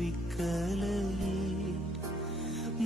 கலையே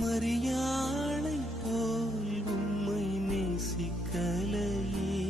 மரியாளை போல் உம்மை நேசிக்கலையே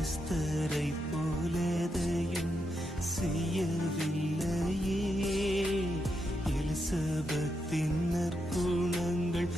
எஸ்தரை போலதையும் செய்யவில்லையே. எலிசபத்தின் நற்குணங்கள்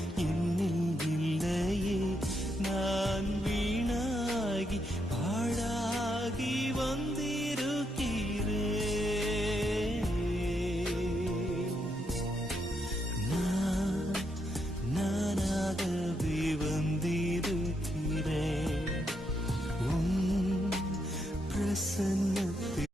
Listen, feel.